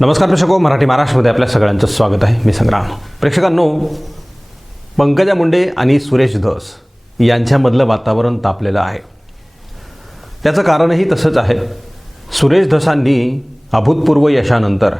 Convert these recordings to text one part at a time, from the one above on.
नमस्कार प्रेक्षको मराठी महाराष्ट्रमध्ये आपल्या सगळ्यांचं स्वागत आहे. मी संग्राम. प्रेक्षकांनो पंकजा मुंडे आणि सुरेश धस यांच्यामधलं वातावरण तापलेलं आहे. त्याचं कारणही तसंच आहे. सुरेश धसांनी अभूतपूर्व यशानंतर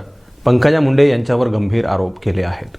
पंकजा मुंडे यांच्यावर गंभीर आरोप केले आहेत.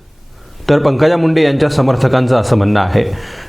तर पंकजा मुंडे यांच्या समर्थकांचं असं म्हणणं आहे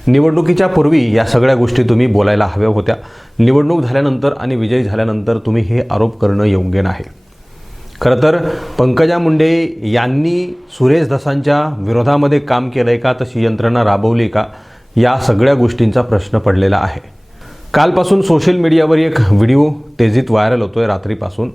निवडणुकीच्या पूर्वी या सगळ्या गोष्टी तुम्ही बोलायला हव्या होत्या. निवडणूक झाल्यानंतर आणि विजयी झाल्यानंतर तुम्ही हे आरोप करणं योग्य नाही. खरं तर पंकजा मुंडे यांनी सुरेश धसांच्या विरोधामध्ये काम केलं आहे का? तशी यंत्रणा राबवली का? या सगळ्या गोष्टींचा प्रश्न पडलेला आहे. कालपासून सोशल मीडियावर एक व्हिडिओ तेजीत व्हायरल होतोय रात्रीपासून.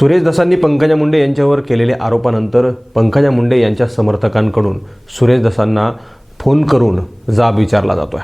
सुरेश दसांनी पंकजा मुंडे यांच्यावर केलेल्या आरोपानंतर पंकजा मुंडे यांच्या समर्थकांकडून सुरेश दसांना फोन करून जाब विचारला जातोय.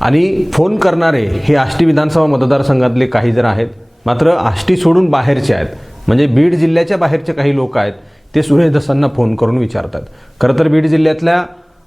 आणि फोन करणारे हे आष्टी विधानसभा मतदारसंघातले काही जण आहेत. मात्र आष्टी सोडून बाहेरचे आहेत. म्हणजे बीड जिल्ह्याच्या बाहेरचे काही लोक आहेत ते सुरेश दसांना फोन करून विचारतात. खरं तर बीड जिल्ह्यातल्या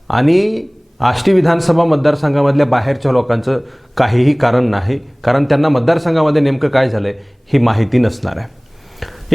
आणि आष्टी विधानसभा मतदारसंघामधल्या बाहेरच्या लोकांचं काहीही कारण नाही कारण त्यांना मतदारसंघामध्ये नेमकं काय झालंय ही माहिती नसणार आहे.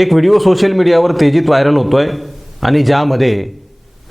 एक व्हिडिओ सोशल मीडियावर तेजीत व्हायरल होतो आहे आणि ज्यामध्ये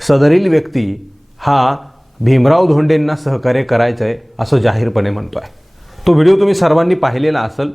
सदरील व्यक्ती हा भीमराव धोंडेंना सहकार्य करायचं आहे असं जाहीरपणे म्हणतोय. तो व्हिडिओ तुम्ही सर्वांनी पाहिलेला असेल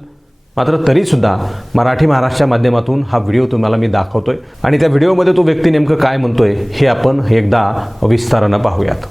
मात्र तरीसुद्धा मराठी महाराष्ट्राच्या माध्यमातून हा व्हिडिओ तुम्हाला मी दाखवतोय. आणि त्या व्हिडिओमध्ये तो व्यक्ती नेमकं काय म्हणतोय हे आपण एकदा विस्तारानं पाहूयात.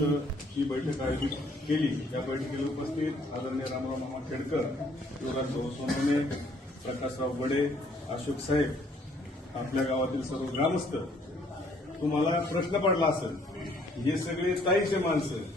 ही बैठक आयोजित केली. या बैठकीला उपस्थित आदरणीय रामराव मामा खेडकर युवराज सोनवणे प्रकाशराव बडे अशोक साहेब आपल्या गावातील सर्व ग्रामस्थ. तुम्हाला प्रश्न पडला असेल हे सगळे ताईचे माणसं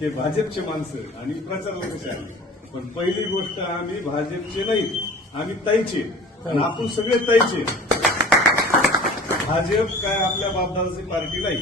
हे भाजपचे माणसं आणि प्रचारला कसे आले पण पहिली गोष्ट आम्ही भाजपचे नाही आम्ही ताईचे. आणि आपण सगळे ताईचे. भाजप काय आपल्या बापदादाची पार्टी नाही.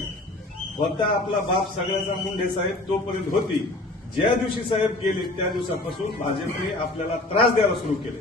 होता आपला बाप सगळ्याचा मुंडे साहेब तोपर्यंत होती. ज्या दिवशी साहेब गेले त्या दिवसापासून भाजपने आपल्याला त्रास द्यायला सुरू केले.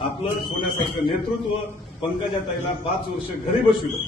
आपलं सोन्यासारखं नेतृत्व पंकजा ताईला पाच वर्ष घरी बसविलं.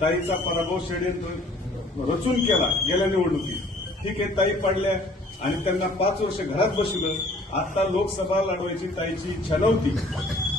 ताईचा पराभव षडयंत्र रचून केला गेल्या निवडणुकीत. ठीक आहे ताई पडल्या. आणि त्यांना पाच वर्ष घरात बसलं आता लोकसभा लढवायची ताईची इच्छा नव्हती.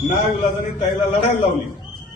ना विलाजाने ताईला लढायला लावली.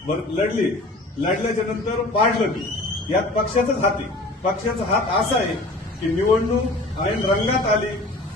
बर लढली. लढल्याच्या नंतर पाडलं ती. यात पक्षाचाच हात आहे. पक्षाचा हात असा आहे की निवडणूक ऐन रंगात आली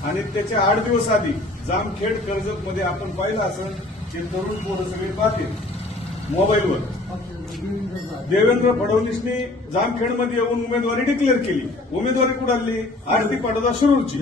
आणि त्याच्या आठ दिवस आधी जामखेड कर्जत मध्ये आपण पाहिलं असं की तरुण पोरं सगळे पाहतील. मोबाईलवर. देवेंद्र फडणवीसनी जामखेडमध्ये येऊन उमेदवारी डिक्लेअर केली. उमेदवारी कुणाली आरती पाटोदा शिरूरची.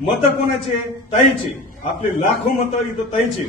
मतं कोणाचे? ताईचे. आपले लाखो मतं इथं ताईचे.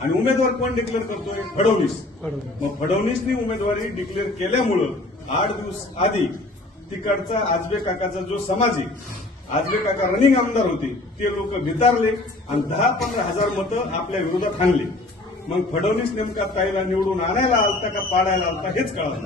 आणि उमेदवार कोण डिक्लेअर करतोय? फडणवीस. मग फडणवीसनी उमेदवारी डिक्लेअर केल्यामुळं आठ दिवस आधी तिकडचा आजबे काकाचा जो समाज आहे आजबे काका रनिंग आमदार होते ते लोक भितारले आणि दहा पंधरा हजार मतं आपल्या विरोधात आणले मग फडणवीस नेमका ताईला निवडून आणायला आलता का पाडायला आलता हेच कळत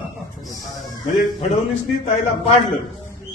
म्हणजे फडणवीसनी ताईला पाडलं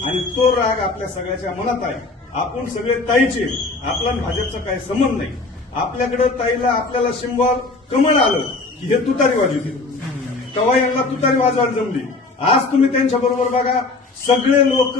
आणि तो राग आपल्या सगळ्याच्या मनात आहे. आपण सगळे ताईचे आपला भाजपचा काही संबंध नाही. आपल्याकडे ताईला आपल्याला शिंगवाल कमळ आलं की हे तुतारी वाजवते. तेव्हा यांना तुतारी वाजवायला जमली? आज तुम्ही त्यांच्या बरोबर बघा सगळे लोक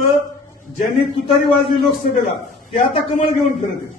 ज्यांनी तुतारी वाजली लोकसभेला ते आता कमळ घेऊन फिरत आहेत.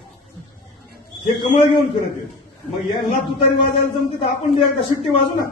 हे कमळ घेऊन फिरत आहेत. मग यांना तुतारी वाजायला जमते तर आपण एकदा शिट्टी वाजू ना.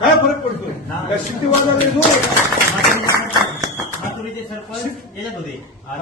काय फरक पडतोय? त्या शिट्टी वाजायला जोर माथुरीचे सरपंच याच्यात होते. हा,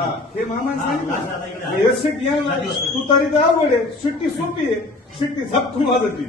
मामाने आता सांगितलं हे सीट यायला तुतारी तर अवघड आहे. शिट्टी सोपी आहे. शिट्टी झपकून वाजती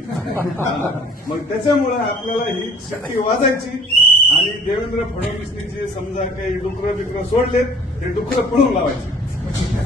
हा, मग त्याच्यामुळे आपल्याला ही शिट्टी वाजायची आणि देवेंद्र फडणवीसनी जे समजा काही डुकरं बिकरं सोडलेत ते डुकरं पळून लावायची.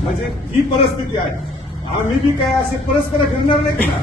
म्हणजे ही परिस्थिती आहे. आम्ही बी काय असे परस्पर फिरणार नाही ना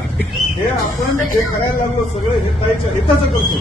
हे आपण जे करायला लागलो सगळं हे ताईच्या हिताचं करतो.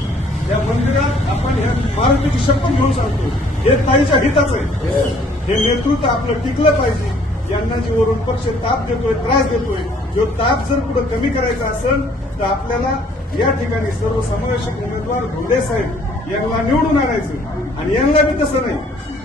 या मंदिरात आपण ह्या मारुतीची शपथ घेऊन सांगतो. हे ताईच्या हिताचं आहे. हे नेतृत्व आपलं टिकलं पाहिजे. यांना जे वरून पक्ष ताप देतोय त्रास देतोय जो ताप जर पुढे कमी करायचा असेल तर आपल्याला या ठिकाणी सर्वसमावेशक उमेदवार धोंडे साहेब यांना निवडून आणायचं. आणि यांना बी तसं नाही.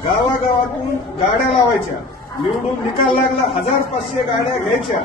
गावागावातून गाड्या लावायच्या. निवडून निकाल लागला हजार पाचशे गाड्या घ्यायच्या.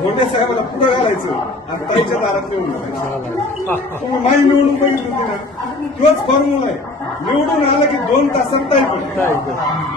मोठे साहेबाला पुढे घालायचं. आणि ताईच्या दारात निवडून घालायचं तुम्ही माई निवडून बघितली होती ना तोच फॉर्म्युला आहे. निवडून आलं की दोन तासात ताई पण.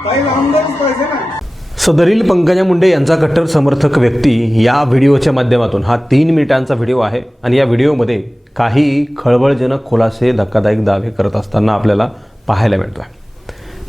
ताईला आमदारच पाहिजे ना. सदरील पंकजा मुंडे यांचा कट्टर समर्थक व्यक्ती या व्हिडिओच्या माध्यमातून हा तीन मिनिटांचा व्हिडिओ आहे. आणि या व्हिडिओमध्ये काही खळबळजनक खुलासे धक्कादायक दावे करत असताना आपल्याला पाहायला मिळतो आहे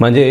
म्हणजे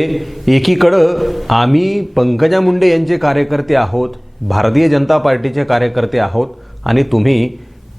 एकीकडं आम्ही पंकजा मुंडे यांचे कार्यकर्ते आहोत भारतीय जनता पार्टीचे कार्यकर्ते आहोत आणि तुम्ही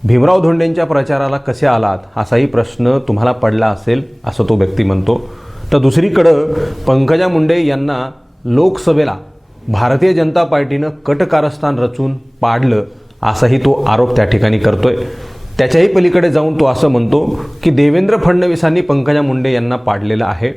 भीमराव धोंडेंच्या प्रचाराला कसे आलात असाही प्रश्न तुम्हाला पडला असेल असं तो व्यक्ती म्हणतो. तर दुसरीकडं पंकजा मुंडे यांना लोकसभेला भारतीय जनता पार्टीनं कटकारस्थान रचून पाडलं असाही तो आरोप त्या ठिकाणी करतोय. त्याच्याही पलीकडे जाऊन तो असं म्हणतो की देवेंद्र फडणवीसांनी पंकजा मुंडे यांना पाडलेलं आहे.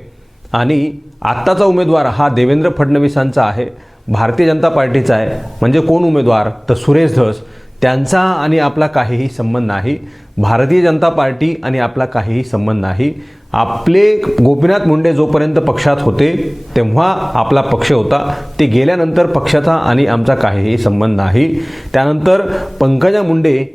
आणि आत्ताचा उमेदवार हा देवेंद्र फडणवीसांचा आहे भारतीय जनता पार्टीचा आहे. म्हणजे कोण उमेदवार? तर सुरेश धस. त्यांचा आणि आपला काहीही संबंध नाही. भारतीय जनता पार्टी आणि आपला काहीही संबंध नाही. आपले गोपीनाथ मुंडे जोपर्यंत पक्षात होते तेव्हा आपला पक्ष होता. ते गेल्यानंतर पक्षाचा आणि आमचा काहीही संबंध नाही. त्यानंतर पंकजा मुंडे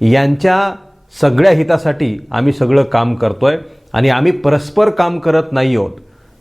यांच्या सगळ्या हितासाठी आम्ही सगळं काम करतोय आणि आम्ही परस्पर काम करत नाही आहोत.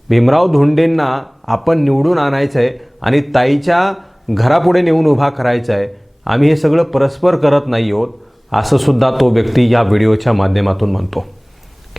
भीमराव धोंडेंना आपण निवडून आणायचं आहे आणि ताईच्या घरापुढे नेऊन उभा करायचा आहे आम्ही हे सगळं परस्पर करत नाही आहोत असं सुद्धा तो व्यक्ती या व्हिडिओच्या माध्यमातून म्हणतो.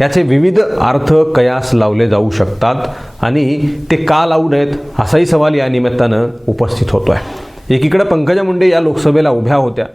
याचे विविध अर्थ कयास लावले जाऊ शकतात आणि ते का लावू नयेत असाही सवाल या निमित्तानं उपस्थित होतो आहे एकीकडे पंकजा मुंडे या लोकसभेला उभ्या होत्या.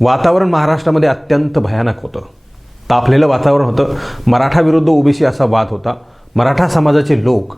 वातावरण महाराष्ट्रामध्ये अत्यंत भयानक होतं. तापलेलं वातावरण होतं. मराठा विरुद्ध ओबीसी असा वाद होता. मराठा समाजाचे लोक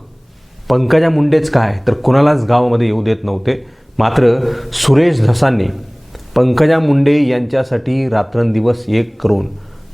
पंकजा मुंडेच काय तर कुणालाच गावामध्ये येऊ देत नव्हते. मात्र सुरेश धसांनी पंकजा मुंडे यांच्यासाठी रात्रंदिवस एक करून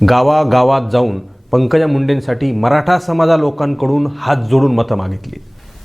गावागावात जाऊन पंकजा मुंडेंसाठी मराठा समाजा लोकांकडून हात जोडून मतं मागितली.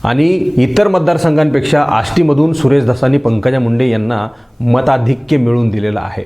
आणि इतर मतदारसंघांपेक्षा आष्टीमधून सुरेश धसांनी पंकजा मुंडे यांना मताधिक्य मिळवून दिलेलं आहे.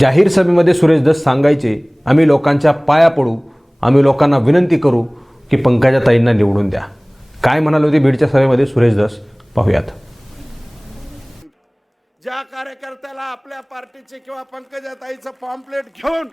जाहीर सभेमध्ये सुरेश दस सांगायचे आम्ही लोकांच्या पाया पडू आम्ही लोकांना विनंती करू की पंकजा ताईंना निवडून द्या. काय म्हणाले होते बीडच्या सभेमध्ये सुरेश दस? पाहूयात. ज्या कार्यकर्त्याला आपल्या पार्टीचे किंवा पंकजाताईचं पॉम्पलेट घेऊन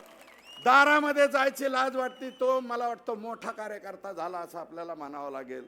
दारामध्ये जायची लाज वाटते तो मला वाटतं मोठा कार्यकर्ता झाला असं आपल्याला म्हणावं लागेल.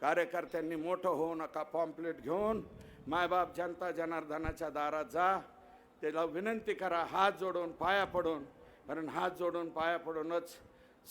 कार्यकर्त्यांनी मोठं होऊ नका पॉम्पलेट घेऊन. मायबाप जनता जनार्दनाच्या दारात जा. त्याला विनंती करा हात जोडून पाया पडून. कारण हात जोडून पाया पडूनच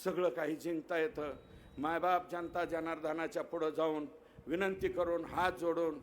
सगळं काही जिंकता येतं. मायबाप जनता जनार्दनाच्या पुढं जाऊन विनंती करून हात जोडून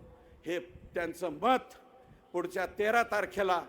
हे त्यांचं मत पुढच्या तेरा तारखेला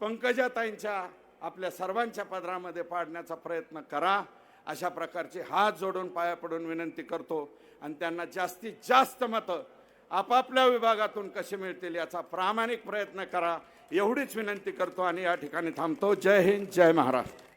पंकजाताईंच्या आपल्या सर्वांच्या पदरामध्ये पाडण्याचा प्रयत्न करा. अशा प्रकारचे हात जोडून पाया पडून विनंती करतो. आणि त्यांना जास्तीत जास्त मतं आपापल्या विभागातून कसे मिळतील याचा प्रामाणिक प्रयत्न करा. एवढीच विनंती करतो आणि या ठिकाणी थांबतो. जय हिंद जय महाराष्ट्र.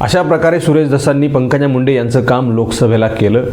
अशा प्रकारे सुरेश दसांनी पंकजा मुंडे यांचं काम लोकसभेला केलं.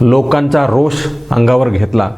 लोकांचा रोष अंगावर घेतला.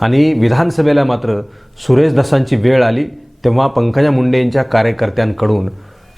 आणि विधानसभेला मात्र सुरेश दसांची वेळ आली तेव्हा पंकजा मुंडे यांच्या कार्यकर्त्यांकडून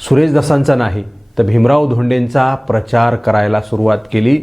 सुरेश दसांचा नाही तर भीमराव धोंडेंचा प्रचार करायला सुरुवात केली.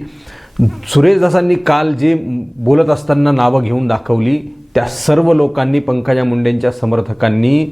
सुरेश दसांनी काल जे बोलत असताना नावं घेऊन दाखवली त्या सर्व लोकांनी पंकजा मुंडेंच्या समर्थकांनी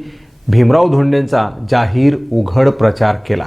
भीमराव धोंडेंचा जाहीर उघड प्रचार केला.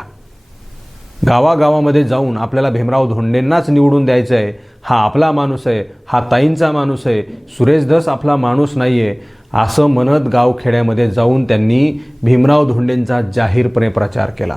गावागावामध्ये जाऊन आपल्याला भीमराव धोंडेंनाच निवडून द्यायचं आहे हा आपला माणूस आहे हा ताईंचा माणूस आहे सुरेश धस आपला माणूस नाही आहे असं म्हणत गावखेड्यामध्ये जाऊन त्यांनी भीमराव धोंडेंचा जाहीरपणे प्रचार केला.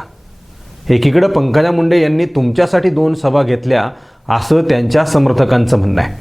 एकीकडं पंकजा मुंडे यांनी तुमच्यासाठी दोन सभा घेतल्या असं त्यांच्या समर्थकांचं म्हणणं आहे.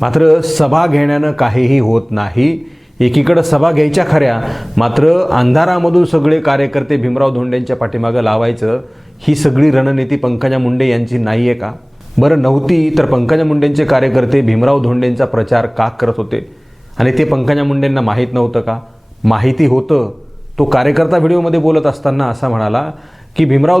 मात्र सभा घेण्यानं काहीही होत नाही. एकीकडं सभा घ्यायच्या खऱ्या मात्र अंधारामधून सगळे कार्यकर्ते भीमराव धोंडेंच्या पाठीमागं लावायचं ही सगळी रणनीती पंकजा मुंडे यांची नाही आहे का? बरं नव्हती तर पंकजा मुंडेंचे कार्यकर्ते भीमराव धोंडेंचा प्रचार का करत होते? आणि ते पंकजा मुंडेंना माहीत नव्हतं का? माहिती होतं. तो कार्यकर्ता व्हिडिओमध्ये बोलत असताना असा म्हणाला की भीमराव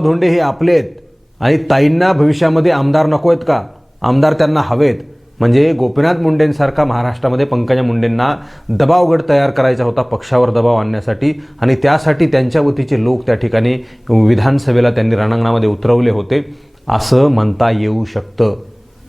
धोंडे हे आपले आहेत आणि ताईंना भविष्यामध्ये आमदार नको आहेत का? आमदार त्यांना हवेत. म्हणजे गोपीनाथ मुंडेंसारखा महाराष्ट्रामध्ये पंकजा मुंडेंना दबावगड तयार करायचा होता पक्षावर दबाव आणण्यासाठी. आणि त्यासाठी त्यांच्या वतीचे लोक त्या ठिकाणी विधानसभेला त्यांनी रणांगणामध्ये उतरवले होते. असं म्हणता येऊ शकतं.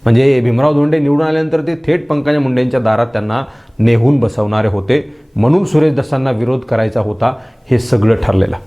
म्हणजे भीमराव धोंडे निवडून आल्यानंतर ते थेट पंकजा मुंडेंच्या दारात त्यांना नेहून बसवणारे होते. म्हणून सुरेश दसांना विरोध करायचा होता हे सगळं ठरलेलं.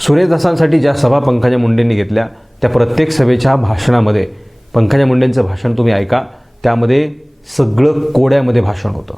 सुरेश दसांसाठी ज्या सभा पंकजा मुंडेंनी घेतल्या त्या प्रत्येक सभेच्या भाषणामध्ये. पंकजा मुंडेंचं भाषण तुम्ही ऐका. त्यामध्ये सगळं कोड्यामध्ये भाषण होतं.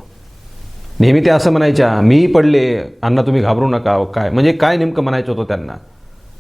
नेहमी ते असं म्हणायच्या मी पडले अण्णा तुम्ही घाबरू नका काय? म्हणजे काय नेमकं म्हणायचं होतं त्यांना?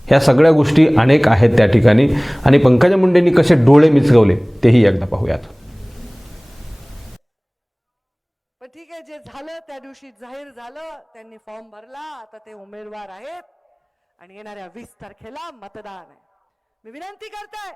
ह्या सगळ्या गोष्टी अनेक आहेत त्या ठिकाणी. आणि पंकजा मुंडेंनी कसे डोळे मिचगवले तेही एकदा पाहूयात. पण ठीक आहे जे झालं त्या दिवशी जाहीर झालं त्यांनी फॉर्म भरला आता ते उमेदवार आहेत. आणि येणाऱ्या वीस तारखेला मतदान आहे. मी विनंती करताय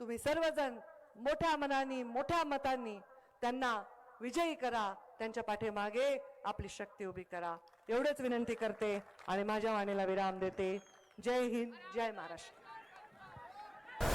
तुम्ही सर्वजण मोठ्या मनाने मोठ्या मतांनी त्यांना विजयी करा त्यांच्या पाठीमागे आपली शक्ती उभी करा. एवढेच विनंती करते आणि माझ्या वाणीला विराम देते. जय हिंद जय महाराष्ट्र.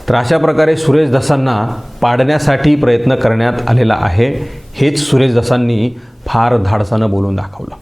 तर अशा प्रकारे सुरेश दसांना पाडण्यासाठी प्रयत्न करण्यात आलेला आहे. हेच सुरेश दसांनी फार धाडसानं बोलून दाखवलं.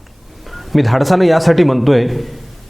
मी धाडसानं यासाठी म्हणतोय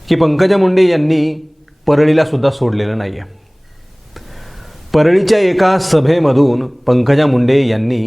की पंकजा मुंडे यांनी परळीला सुद्धा सोडलेलं नाही आहे परळीच्या एका सभेमधून पंकजा मुंडे यांनी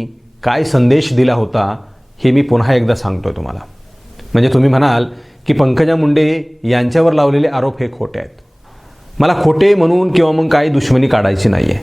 काय संदेश दिला होता हे मी पुन्हा एकदा सांगतोय तुम्हाला. म्हणजे तुम्ही म्हणाल की पंकजा मुंडे यांच्यावर लावलेले आरोप हे खोटे आहेत. मला खोटे म्हणून किंवा मग काही दुश्मनी काढायची नाही आहे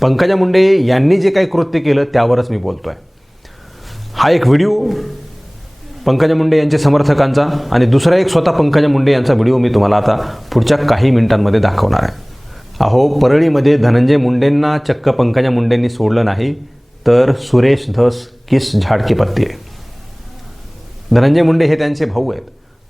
पंकजा मुंडे यांनी जे काही कृत्य केलं त्यावरच मी बोलतो आहे हा एक व्हिडिओ पंकजा मुंडे यांच्या समर्थकांचा आणि दुसरा एक स्वतः पंकजा मुंडे यांचा व्हिडिओ मी तुम्हाला आता पुढच्या काही मिनिटांमध्ये दाखवणार आहे. अहो परळीमध्ये धनंजय मुंडेंना चक्क पंकजा मुंडेंनी सोडलं नाही तर सुरेश धस किस झाडकी पत्ती आहे. धनंजय मुंडे हे त्यांचे भाऊ आहेत.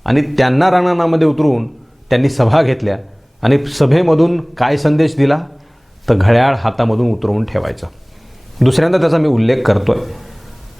आणि त्यांना राणानामध्ये उतरून त्यांनी सभा घेतल्या. आणि सभेमधून काय संदेश दिला? तर घड्याळ हातामधून उतरवून ठेवायचं. दुसऱ्यांदा त्याचा मी उल्लेख करतोय.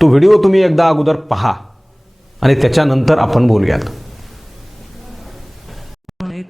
तो व्हिडिओ तुम्ही एकदा अगोदर पहा. आणि त्याच्यानंतर आपण बोलूयात.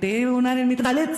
ते होणारे मी तर आलेच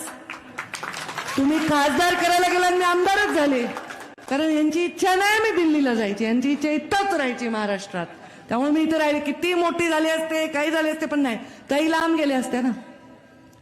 तुम्ही खासदार करायला गेला मी आमदारच झाले. कारण यांची इच्छा नाही मी दिल्लीला जायची. यांची इच्छा इथंच राहायची महाराष्ट्रात. त्यामुळे मी इथं राहिले. किती मोठी झाली असते काही झाले असते पण नाही. ताई लांब गेले असते ना.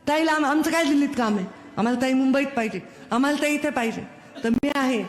ताई लांब आमचं काय दिल्लीत काम आहे? आम्हाला ताई मुंबईत पाहिजे. आम्हाला ताई इथे पाहिजे. तर मी आहे.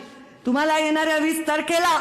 तुम्हाला येणाऱ्या वीस तारखेला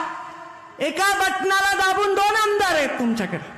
एका बटनाला दाबून दोन आमदार आहेत तुमच्याकडे.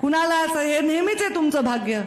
कुणाला असं हे नेहमीच आहे तुमचं भाग्य.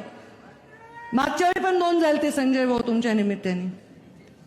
मागच्या वेळी पण दोन झाले ते संजय भाऊ तुमच्या निमित्ताने.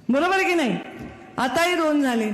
बरोबर की नाही? आताही दोन झाले.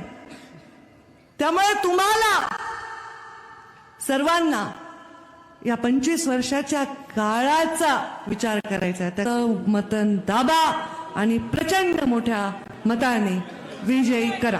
त्यामुळे तुम्हाला सर्वांना या पंचवीस वर्षाच्या काळाचा विचार करायचा त्याचं मतन दाबा आणि प्रचंड मोठ्या मताने विजयी करा.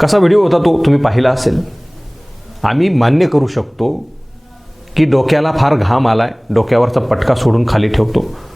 कसा व्हिडिओ होता तो तुम्ही पाहिला असेल? आम्ही मान्य करू शकतो की डोक्याला फार घाम आलाय. डोक्यावरचा पटका सोडून खाली ठेवतो.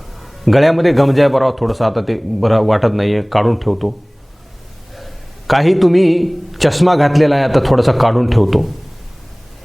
गळ्यामध्ये गमजाय बराव थोडंसं आता ते बरं वाटत नाही आहे काढून ठेवतो. काही तुम्ही चष्मा घातलेला आहे आता थोडासा काढून ठेवतो.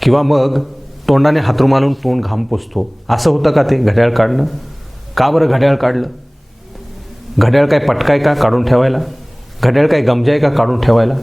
किंवा मग तोंडाने हातरुमालून तोंड घाम पुसतो. असं होतं का ते घड्याळ काढणं? का बरं घड्याळ काढलं? घड्याळ काय पटकाय का काढून ठेवायला? घड्याळ काय गमजाय का काढून ठेवायला?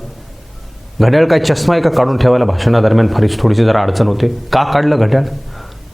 घड्याळ काय चष्मा आहे का काढून ठेवायला? भाषणादरम्यान फारीच थोडीशी जरा अडचण होते. का काढलं घड्याळ?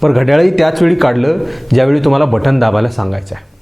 पर घड्याळही त्याच वेळी काढलं ज्यावेळी तुम्हाला बटन दाबायला सांगायचं आहे.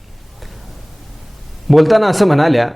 बोलताना असं म्हणाल्या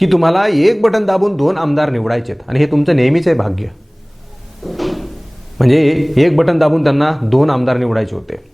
की तुम्हाला एक बटन दाबून दोन आमदार निवडायचेत आणि हे तुमचं नेहमीच आहे भाग्य. म्हणजे एक बटन दाबून त्यांना दोन आमदार निवडायचे होते.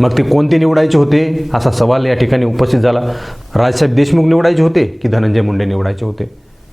मग ते कोणते निवडायचे होते? असा सवाल या ठिकाणी उपस्थित झाला. राजसाहेब देशमुख निवडायचे होते की धनंजय मुंडे निवडायचे होते?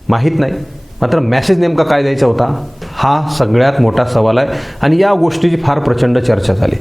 माहीत नाही. मात्र मॅसेज नेमका काय द्यायचा होता? हा सगळ्यात मोठा सवाल आहे आणि या गोष्टीची फार प्रचंड चर्चा झाली.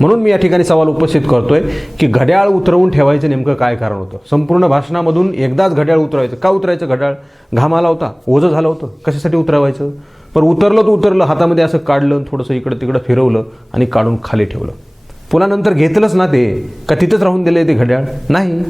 म्हणून मी या ठिकाणी सवाल उपस्थित करतोय की घड्याळ उतरवून ठेवायचं नेमकं काय कारण होतं? संपूर्ण भाषणामधून एकदाच घड्याळ उतरवायचं. का उतरायचं घड्याळ? घाम आला होता. ओझं झालं होतं. कशासाठी उतरवायचं? पण उतरलं तर उतरलं. हातामध्ये असं काढलं थोडंसं इकडं तिकडं फिरवलं आणि काढून खाली ठेवलं. पुन्हा नंतर घेतलंच ना ते. का तिथंच राहून दिले ते घड्याळ? नाही.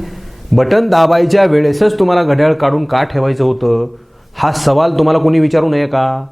बटन दाबायच्या वेळेसच तुम्हाला घड्याळ काढून का ठेवायचं होतं? हा सवाल तुम्हाला कोणी विचारू नये का?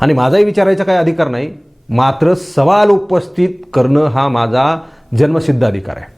आणि माझाही विचारायचा काही अधिकार नाही. मात्र सवाल उपस्थित करणं हा माझा जन्मसिद्ध अधिकार आहे.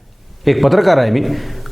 एक पत्रकार आहे मी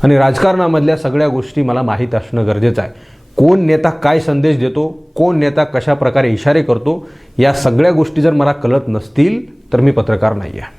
आणि राजकारणामधल्या सगळ्या गोष्टी मला माहीत असणं गरजेचं आहे. कोण नेता काय संदेश देतो कोण नेता कशा प्रकारे इशारे करतो या सगळ्या गोष्टी जर मला कळत नसतील तर मी पत्रकार नाही आहे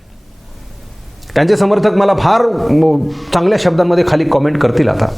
त्यांचे समर्थक मला फार म, चांगल्या शब्दांमध्ये खाली कॉमेंट करतील आता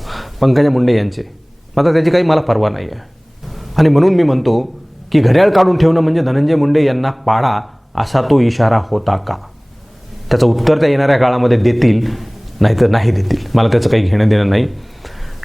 पंकजा मुंडे यांचे. मात्र त्याची काही मला पर्वा नाही आहे आणि म्हणून मी म्हणतो की घड्याळ काढून ठेवणं म्हणजे धनंजय मुंडे यांना पाडा असा तो इशारा होता का? त्याचं उत्तर त्या येणाऱ्या काळामध्ये देतील नाहीतर नाही देतील. मला त्याचं काही घेणं देणं नाही.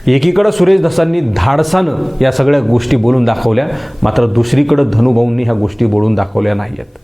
एकीकडं सुरेश धसांनी धाडसानं या सगळ्या गोष्टी बोलून दाखवल्या मात्र दुसरीकडं धनुभाऊंनी ह्या गोष्टी बोलून दाखवल्या नाही आहेत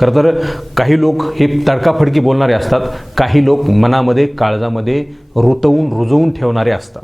खरं तर काही लोक हे तडकाफडकी बोलणारे असतात काही लोक मनामध्ये काळजामध्ये रुतवून रुजवून ठेवणारे असतात.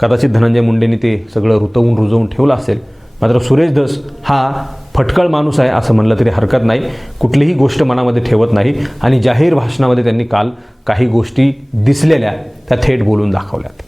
कदाचित धनंजय मुंडेंनी ते सगळं रुतवून रुजवून ठेवलं असेल मात्र सुरेश धस हा फटकळ माणूस आहे असं म्हणलं तरी हरकत नाही. कुठलीही गोष्ट मनामध्ये ठेवत नाही. आणि जाहीर भाषणामध्ये त्यांनी काल काही गोष्टी दिसलेल्या त्या थेट बोलून दाखवल्यात.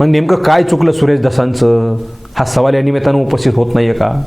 मग नेमकं काय चुकलं सुरेश दसांचं? हा सवाल या निमित्तानं उपस्थित होत नाही आहे का?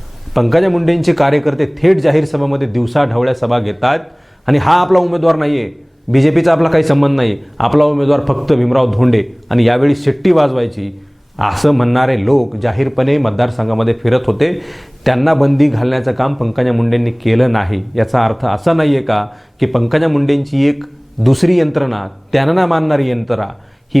पंकजा मुंडेंचे कार्यकर्ते थेट जाहीर सभामध्ये दिवसा ढवळ्या सभा घेतात आणि हा आपला उमेदवार नाहीये. बी जे पीचा आपला काही संबंध नाही. आपला उमेदवार फक्त भीमराव धोंडे आणि यावेळी शेट्टी वाजवायची असं म्हणणारे लोक जाहीरपणे मतदारसंघामध्ये फिरत होते. त्यांना बंदी घालण्याचं काम पंकजा मुंडेंनी केलं नाही. याचा अर्थ असा नाही आहे का की पंकजा मुंडेंची एक दुसरी यंत्रणा त्यांना मानणारी यंत्रणा ही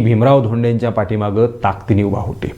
भीमराव धोंडेंच्या पाठीमागं ताकदीने उभा होते.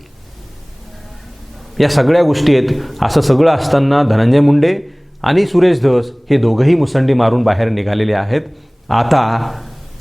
या सगळ्या गोष्टी आहेत. असं सगळं असताना धनंजय मुंडे आणि सुरेश धस हे दोघंही मुसंडी मारून बाहेर निघालेले आहेत. आता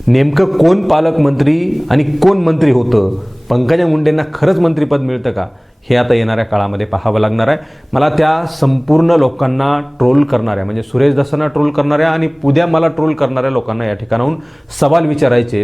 नेमकं कोण पालकमंत्री आणि कोण मंत्री होतं? पंकजा मुंडेंना खरंच मंत्रीपद मिळतं का? हे आता येणाऱ्या काळामध्ये पाहावं लागणार आहे. मला त्या संपूर्ण लोकांना ट्रोल करणाऱ्या म्हणजे सुरेश दासांना ट्रोल करणाऱ्या आणि उद्या मला ट्रोल करणाऱ्या लोकांना या ठिकाणाहून सवाल विचारायचे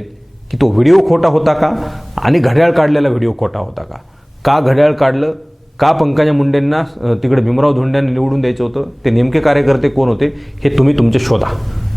की तो व्हिडिओ खोटा होता का आणि घड्याळ काढलेला व्हिडिओ खोटा होता का? का घड्याळ काढलं? का पंकजा मुंडेंना तिकडे भीमराव धोंड्यांना निवडून द्यायचं होतं? ते नेमके कार्यकर्ते कोण होते? हे तुम्ही तुमचे शोधा.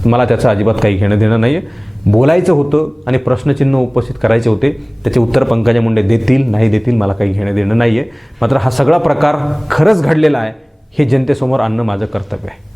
मला त्याचं अजिबात काही घेणं देणं नाही आहे बोलायचं होतं आणि प्रश्नचिन्ह उपस्थित करायचे होते त्याचे उत्तर पंकजा मुंडे देतील नाही देतील मला काही घेणं देणं नाही आहे मात्र हा सगळा प्रकार खरंच घडलेला आहे हे जनतेसमोर आणणं माझं कर्तव्य आहे.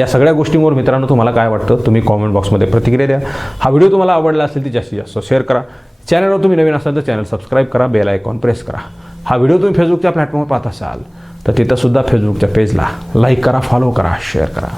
या सगळ्या गोष्टींवर मित्रांनो तुम्हाला काय वाटतं? तुम्ही कॉमेंट बॉक्समध्ये प्रतिक्रिया द्या. हा व्हिडिओ तुम्हाला आवडला असेल तर जास्तीत जास्त शेअर करा. चॅनलवर तुम्ही नवीन असाल तर चॅनल सबस्क्राईब करा बेल आयकॉन प्रेस करा. हा व्हिडिओ तुम्ही फेसबुकच्या प्लॅटफॉर्मवर पाहत असाल तर तिथंसुद्धा फेसबुकच्या पेजला लाईक करा फॉलो करा शेअर करा.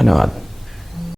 धन्यवाद.